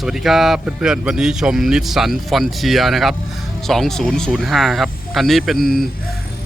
สวัสดีครับเพื่อนๆ วันนี้ชมนิสสันฟอนเทียนะครับ 2005 ครับ คันนี้เป็น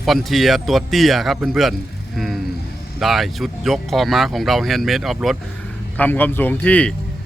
ฟอนเทียตัวเตี้ยครับเพื่อนๆได้ชุดยกคอม้าของเรา Handmade of Road ทำความสูงที่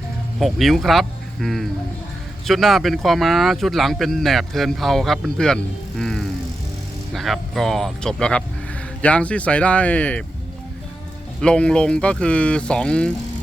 6 นิ้วครับ ชุดหน้าเป็นคอม้าชุดหลังเป็นแหนบเทินเพาครับเพื่อนๆนะครับ ก็จบแล้วครับ ยางที่ใส่ได้ลงลงก็คือ 2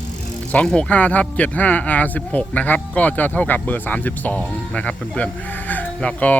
265ทับ75 R16 นะครับ ก็จะเท่ากับเบอร์ 32 นะครับเพื่อนๆ แล้วก็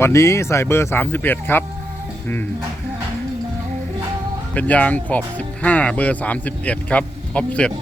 วันนี้ใส่เบอร์ 31 ครับอืมเป็นยางขอบ 15 เบอร์ 31 ครับออฟเซ็ต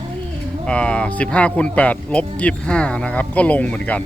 15คูณ8ลบ 25 นะครับ ก็ลงเหมือนกัน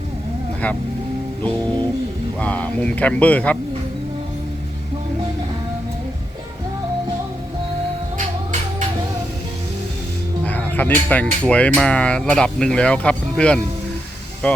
นะครับ ดูมุมแคมเบอร์ครับ คันนี้แต่งสวยมาระดับหนึ่งแล้วครับเพื่อนๆ ก็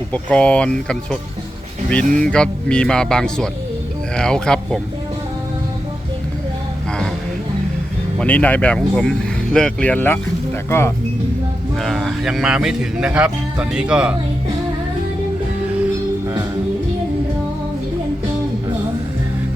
อุปกรณ์กันชดวินก็มีมาบางส่วนแล้วครับผม วันนี้นายแบบของผมเลิกเรียนแล้ว แต่ก็ยังมาไม่ถึงนะครับ ตอนนี้ก็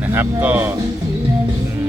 นะครับก็อืม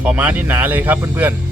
คอม้านี่หนาเลยครับเพื่อนๆ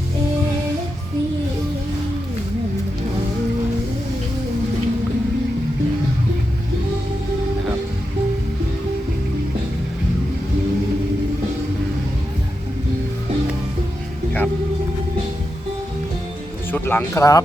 ชุดหลังครับ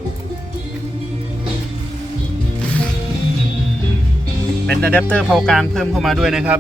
เป็นอะแดปเตอร์เพากลางเพิ่มเข้ามาด้วยนะครับ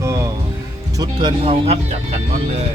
ก็ชุดเทิร์นเพาครับจับกันน็อตเลย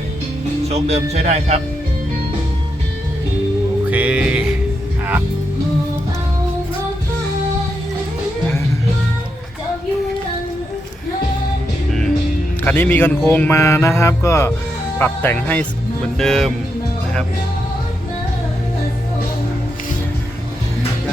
โชคเดิมใช้ได้ครับ โอเคอะคันนี้มีกันโครงมานะครับ ก็ปรับแต่งให้เหมือนเดิม นะครับ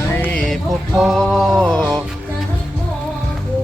ให้พ่อพ่อ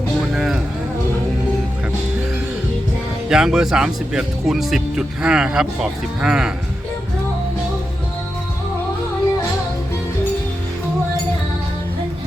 มูนาครับยางเบอร์ 31คูณ10.5 ครับ ขอบ 15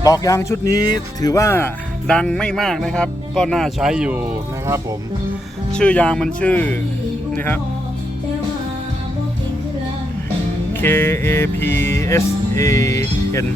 ดอกยางชุดนี้ถือว่าดังไม่มากนะครับ ก็น่าใช้อยู่นะครับผม ชื่อยางมันชื่อนี่ครับ A P S A N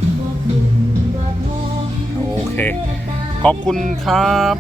โอเค ขอบคุณครับ